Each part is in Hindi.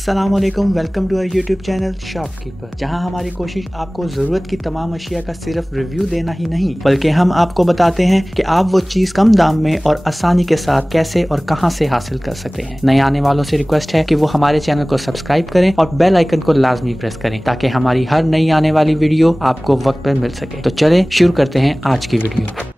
अस्सलाम वालेकुम welcome to our YouTube channel shopkeeper जहाँ हमारी कोशिश आपको ज़रूरत की तमाम अशिया का सिर्फ़ रिव्यू देना ही नहीं, बल्कि हम आपको बताते हैं कि आप वो चीज़ कम दाम में और आसानी के साथ कैसे और कहाँ से हासिल कर सकते हैं। नए आने वालों से रिक्वेस्ट है कि वो हमारे चैनल को सब्सक्राइब करें और बेल आइकन को लाजमी प्रेस करें, ताकि हमारी हर नई आने वाली वीडियो आपको वक्त पर मिल सके। तो चले, शुरू करते हैं आज की वीडियो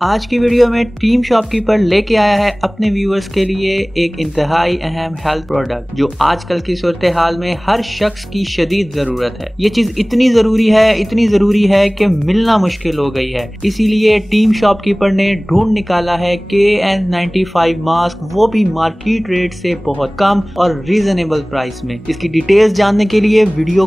आज की वीडियो में टीम शॉपकीपर लेके आया है अपने व्यूअर्स के लिए एक इंतहाई अहम हेल्थ प्रोडक्ट जो आजकल की सूरत हाल में हर शख्स की शदीद ज़रूरत है। ये चीज़ इतनी ज़रूरी है, इतनी ज़रूरी है कि मिलना मुश्किल हो गई है। इसीलिए टीम शॉपकीपर ने ढूंढ निकाला है के एन नाइन्टी फाइव मास्क वो भी मार्केट रेट से बहुत कम और रीजनेबल प्राइस में। इसकी डिटेल्स जानने के लिए वीडियो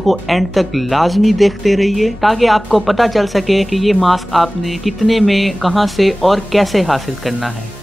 को एंड तक लाजमी देखते रहिए, ताकि आपको पता चल सके की ये मास्क आपने कितने में, कहाँ से और कैसे हासिल करना है।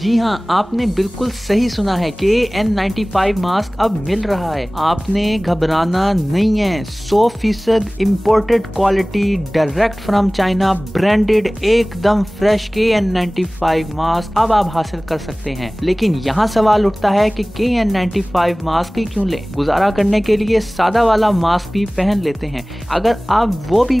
जी हाँ आपने बिल्कुल सही सुना है के एन नाइन्टी फाइव मास्क अब मिल रहा है। आपने घबराना नहीं है। सौ फ़ीसद imported quality direct from China branded एकदम fresh K N ninety five mask अब आप हासिल कर सकते हैं। लेकिन यहाँ सवाल उठता है कि K N ninety five mask ही क्यों लें? गुजारा करने के लिए सादा वाला मास्क भी पहन लेते हैं। अगर आप वो भी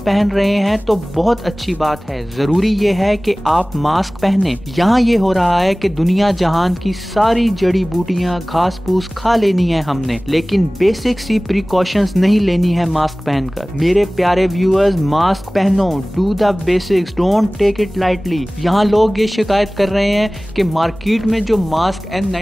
पहन रहे हैं तो बहुत अच्छी बात है। ज़रूरी ये है कि आप मास्क पहने। यहाँ ये हो रहा है कि दुनिया जहान की सारी जड़ी बूटियाँ घास फूस खा लेनी है हमने, लेकिन बेसिक सी प्रिकॉशंस नहीं लेनी है मास्क पहनकर। मेरे प्यारे व्यूअर्स मास्क पहनो do the basics don't take it lightly यहाँ लोग ये शिकायत कर रहे हैं कि मार्केट में जो मास्क एन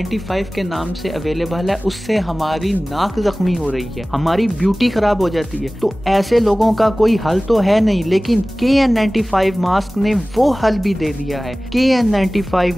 के नाम से अवेलेबल है, उससे हमारी नाक जख्मी हो रही है, हमारी ब्यूटी खराब हो जाती है। तो ऐसे लोगों का कोई हल तो है नहीं, लेकिन के एन मास्क ने वो हल भी दे दिया है। के एन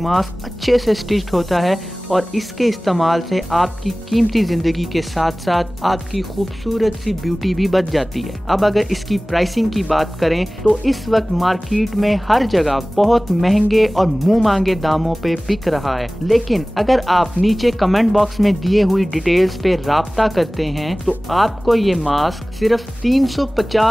मास्क अच्छे से स्टिच्ड होता है और इसके इस्तेमाल से आपकी कीमती ज़िंदगी के साथ साथ आपकी खूबसूरत सी ब्यूटी भी बच जाती है। अब अगर इसकी प्राइसिंग की बात करें तो इस वक्त मार्केट में हर जगह बहुत महँगे और मुँह मांगे दामों पे बिक रहा है। लेकिन अगर आप नीचे कमेंट बॉक्स में दिए हुई डिटेल्स पे रबता करते हैं तो आपको ये मास्क सिर्फ़ तीन सौ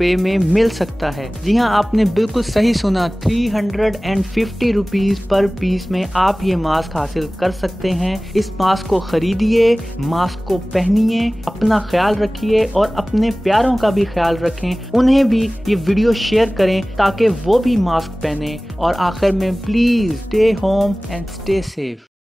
में मिल सकता है। जी हाँ आपने बिल्कुल सही सुना three hundred and fifty rupees per piece में आप ये मास्क हासिल कर सकते हैं। इस मास्क को खरीदिए, मास्क को पहनिए, अपना ख्याल रखिए और अपने प्यारों का भी ख्याल रखें। उन्हें भी ये वीडियो शेयर करें ताकि वो भी मास्क पहने। और आखिर में please stay home and stay safe